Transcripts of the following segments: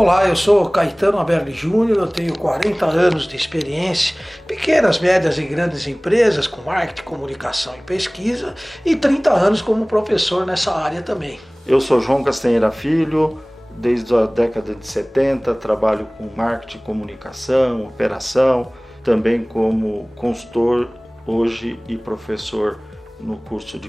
Olá, eu sou Caetano Aberli Júnior, eu tenho 40 anos de experiência, pequenas, médias e grandes empresas com marketing, comunicação e pesquisa e 30 anos como professor nessa área também. Eu sou João Castanheira Filho, desde a década de 70 trabalho com marketing, comunicação, operação, também como consultor hoje e professor no curso de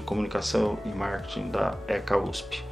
comunicação e marketing da ECA USP.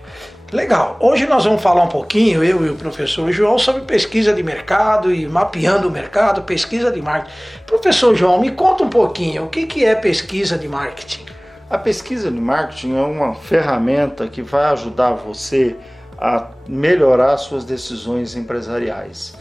Legal. Hoje nós vamos falar um pouquinho, eu e o professor João, sobre pesquisa de mercado e mapeando o mercado, pesquisa de marketing. Professor João, me conta um pouquinho, o que, que é pesquisa de marketing? A pesquisa de marketing é uma ferramenta que vai ajudar você a melhorar suas decisões empresariais.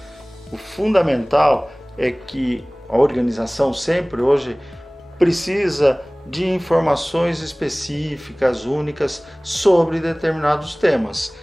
O fundamental é que a organização sempre hoje precisa de informações específicas, únicas sobre determinados temas.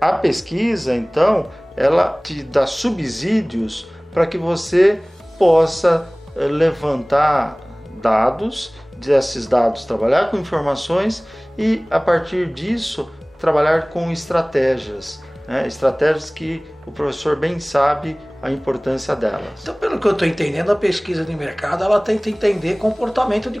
A pesquisa, então, ela te dá subsídios para que você possa eh, levantar dados, desses dados trabalhar com informações e a partir disso trabalhar com estratégias, né? estratégias que o professor bem sabe a importância delas. Então, pelo que eu estou entendendo, a pesquisa de mercado ela tenta entender comportamento de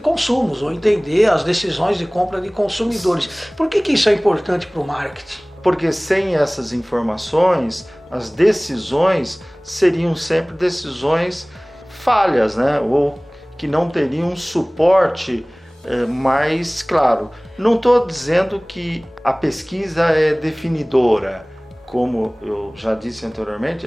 consumos ou entender as decisões de compra de consumidores. Por que, que isso é importante para o marketing? Porque sem essas informações, as decisões seriam sempre decisões falhas, né? Ou que não teriam suporte é, mais claro. Não estou dizendo que a pesquisa é definidora como eu já disse anteriormente,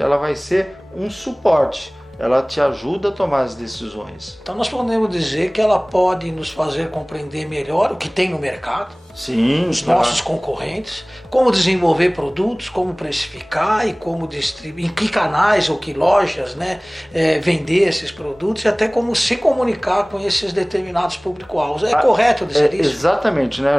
ela vai ser um suporte. Ela te ajuda a tomar as decisões. Então nós podemos dizer que ela pode nos fazer compreender melhor o que tem no mercado, Sim, os claro. nossos concorrentes, como desenvolver produtos, como precificar e como distribuir, em que canais ou que lojas né, é, vender esses produtos e até como se comunicar com esses determinados público-alvos. É ah, correto dizer é, isso? Exatamente, né? A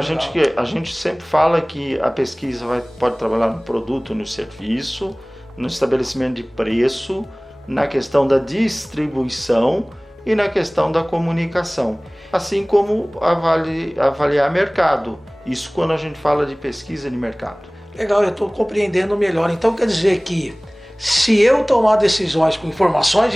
gente, que, a gente sempre fala que a pesquisa vai, pode trabalhar no produto, no serviço, no estabelecimento de preço, na questão da distribuição e na questão da comunicação, assim como avaliar, avaliar mercado. Isso quando a gente fala de pesquisa de mercado. Legal, eu estou compreendendo melhor. Então quer dizer que se eu tomar decisões com informações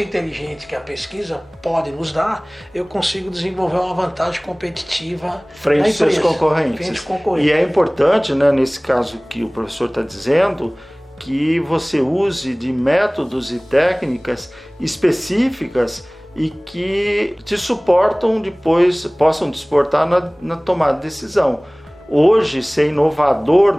inteligentes que a pesquisa pode nos dar, eu consigo desenvolver uma vantagem competitiva frente aos seus concorrentes. Concorrentes. E é importante, né, nesse caso que o professor está dizendo, que você use de métodos e técnicas específicas e que te suportam depois, possam te suportar na, na tomada de decisão. Hoje, ser inovador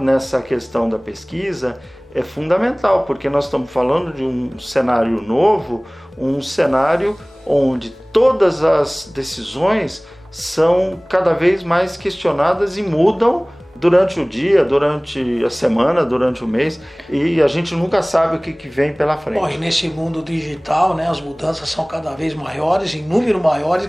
nessa questão da pesquisa é fundamental, porque nós estamos falando de um cenário novo, um cenário onde todas as decisões são cada vez mais questionadas e mudam durante o dia, durante a semana, durante o mês, e a gente nunca sabe o que, que vem pela frente. Bom, e nesse mundo digital, né, as mudanças são cada vez maiores, em número maior e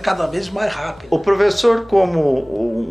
cada vez mais rápido. O professor, como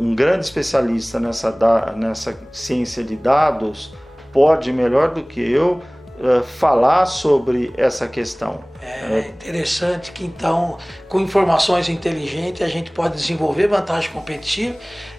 um grande especialista nessa, nessa ciência de dados, pode, melhor do que eu, uh, falar sobre essa questão. É interessante que então, com informações inteligentes, a gente pode desenvolver vantagem competitiva.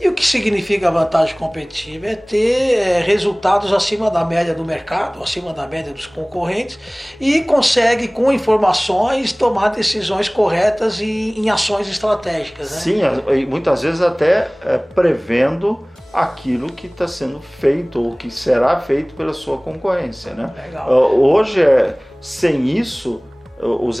E o que significa vantagem competitiva? É ter é, resultados acima da média do mercado, acima da média dos concorrentes, e consegue, com informações, tomar decisões corretas e em ações estratégicas. Né? Sim, e muitas vezes até é, prevendo aquilo que está sendo feito ou que será feito pela sua concorrência. Né? Legal. Ah, hoje, é, sem isso, os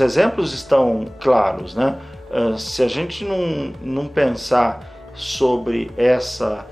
exemplos estão claros. Né? Ah, se a gente não, não pensar sobre essa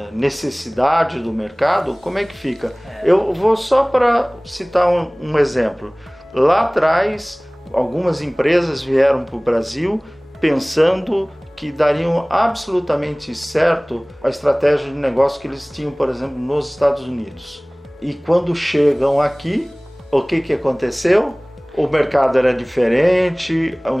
necessidade do mercado, como é que fica? É. Eu vou só para citar um, um, exemplo. Lá atrás, algumas empresas vieram para o Brasil pensando que dariam absolutamente certo a estratégia de negócio que eles tinham, por exemplo, nos Estados Unidos. E quando chegam aqui, o que, que aconteceu? o mercado era diferente, o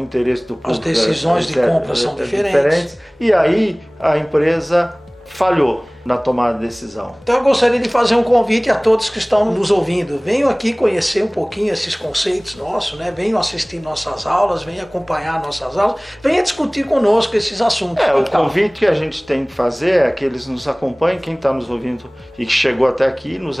interesse do público As decisões era, de compra são diferentes. diferentes. E aí a empresa falhou na tomada de decisão. Então eu gostaria de fazer um convite a todos que estão nos ouvindo. Venham aqui conhecer um pouquinho esses conceitos nossos, né? Venham assistir nossas aulas, venham acompanhar nossas aulas, venham discutir conosco esses assuntos. É, o convite que a gente tem que fazer é que eles nos acompanhem, quem está nos ouvindo e que chegou até aqui, nos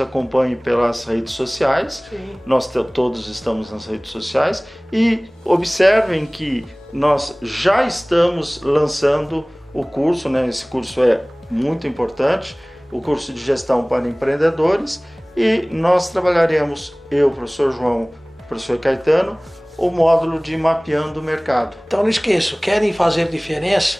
acompanhe pelas redes sociais. Sim. Nós todos estamos nas redes sociais e observem que nós já estamos lançando o curso, né? Esse curso é muito importante, o curso de gestão para empreendedores, e nós trabalharemos, eu, professor João, professor Caetano, o módulo de mapeando o mercado. Então não esqueça, querem fazer diferença,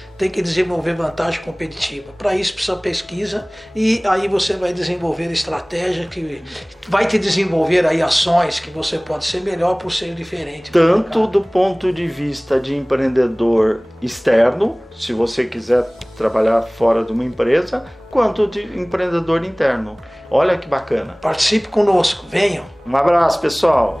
tem que desenvolver vantagem competitiva. Para isso precisa pesquisa e aí você vai desenvolver estratégia que vai te desenvolver aí ações que você pode ser melhor por ser diferente. Tanto do ponto de vista de empreendedor externo, se você quiser trabalhar fora de uma empresa, quanto de empreendedor interno. Olha que bacana. Participe conosco, venham. Um abraço, pessoal.